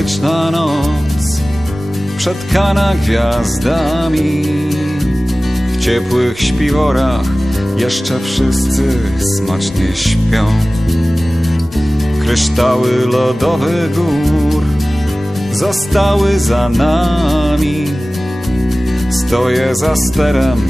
wieczna noc przetkana gwiazdami. W ciepłych śpiworach jeszcze wszyscy smacznie śpią. Kryształy lodowych gór zostały za nami. Stoję za sterem,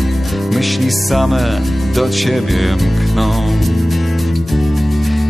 myśli same do ciebie mkną.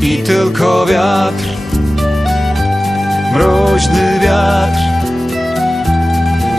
I tylko wiatr, mroźny wiatr,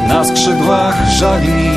na skrzydłach żagli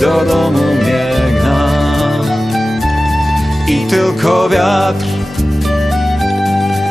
do domu mnie gna. I tylko wiatr,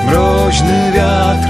mroźny wiatr,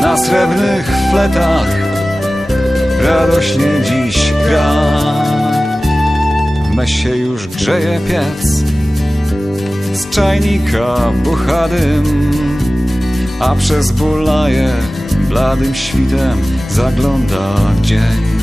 na srebrnych fletach radośnie dziś gra. W mesie już grzeje piec, z czajnika bucha dym, a przez bulaje bladym świtem zagląda dzień.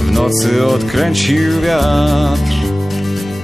W nocy odkręcił wiatr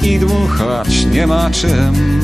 i dmuchać nie ma czym.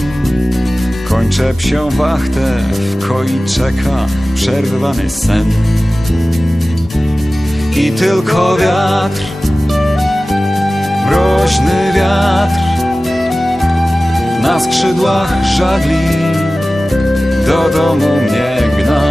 Kończę psią wachtę, w koi czeka przerwany sen. I tylko wiatr, mroźny wiatr, na skrzydłach żagli do domu mnie gna.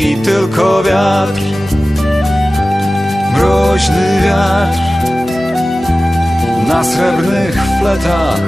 I tylko wiatr, mroźny wiatr, na srebrnych fletach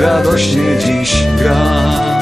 radośnie dziś gra.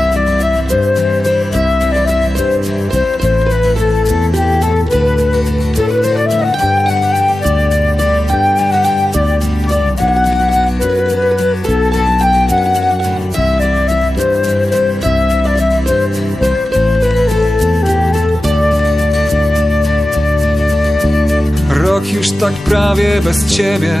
Już tak prawie bez ciebie.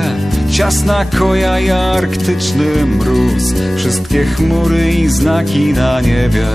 Ciasna koja i arktyczny mróz. Wszystkie chmury i znaki na niebie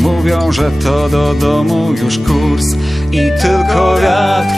Mówią, że to do domu już kurs. I tylko wiatr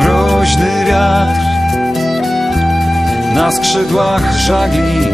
Mroźny wiatr Na skrzydłach żagli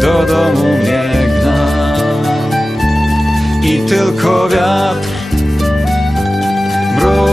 Do domu mnie gna. I tylko wiatr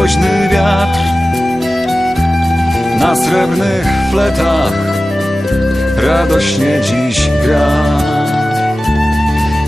mroźny wiatr na srebrnych fletach radośnie dziś gra.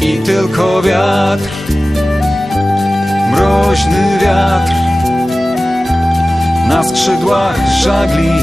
I tylko wiatr, mroźny wiatr na skrzydłach żagli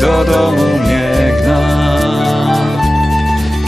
do domu mnie gna.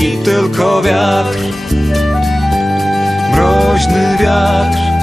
I tylko wiatr, mroźny wiatr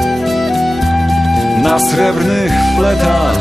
na srebrnych fletach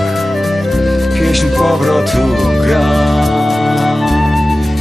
pieśń powrotu gra.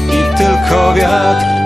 I tylko wiatr